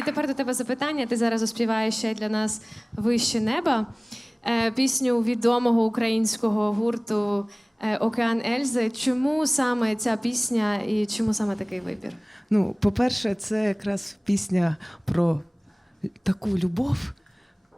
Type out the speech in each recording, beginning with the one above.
І тепер до тебе запитання. Ти зараз оспіваєш ще для нас вище неба. Е, Пісню відомого українського гурту е, Океан Ельзи. Чому саме ця пісня і чому саме такий вибір? Ну, по-перше, це якраз пісня про таку любов,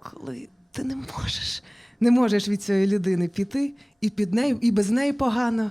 коли ти не можеш, не можеш від цієї людини піти, і під нею, і без неї погано,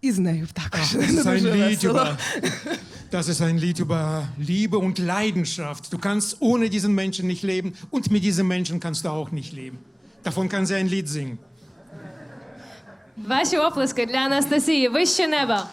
і з нею також. Не дуже весело. über. Das ist ein Lied über Liebe und Leidenschaft. Du kannst ohne diesen Menschen nicht leben und mit diesem Menschen kannst du auch nicht leben. Davon kann sie ein Lied singen. Ваші оплески для Анастасії Вище неба.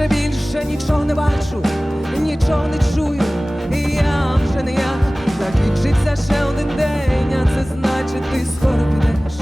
Вже більше нічого не бачу, нічого не чую, і я вже не я. Закінчиться ще один день, а це значить, ти скоро підеш,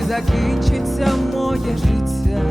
і закінчиться моє життя.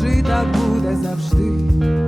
Чи так буде завжди?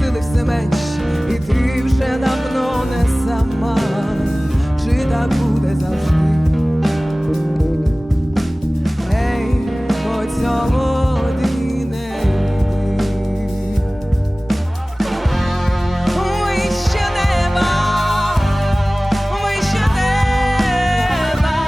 Сили все менше, і ти вже давно не сама. Чи так буде завжди? Ей, хоч сьогодні не йди. Вище неба, неба,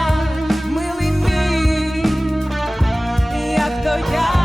милий мій, як то я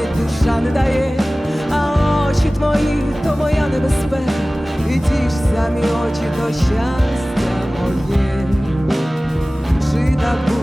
mnie ty daje A oczy twoi to moja niebezpeka Widzisz sami oczy to siastka moje Czy tak było?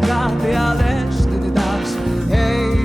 тікати, але ж ти не даш, гей,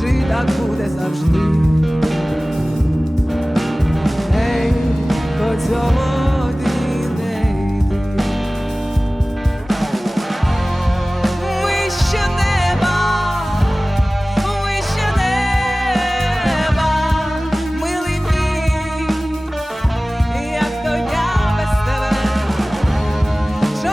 чи так буде завжди.